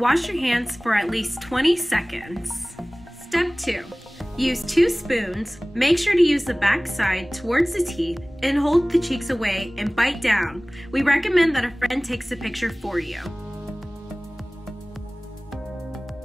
wash your hands for at least 20 seconds. Step 2. Use two spoons. Make sure to use the back side towards the teeth and hold the cheeks away and bite down. We recommend that a friend takes a picture for you.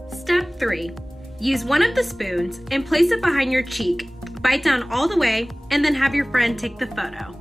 Step 3. Use one of the spoons and place it behind your cheek. Bite down all the way and then have your friend take the photo.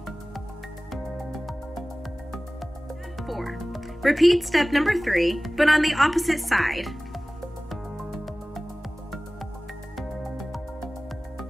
Step 4. Repeat step number 3, but on the opposite side.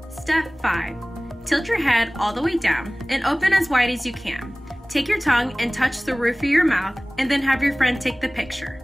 Step 5. Tilt your head all the way down and open as wide as you can. Take your tongue and touch the roof of your mouth and then have your friend take the picture.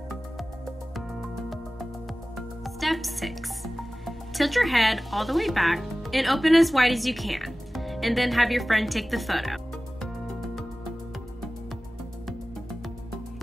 Step 6. Tilt your head all the way back and open as wide as you can, and then have your friend take the photo.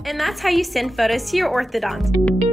And that's how you send photos to your orthodontist.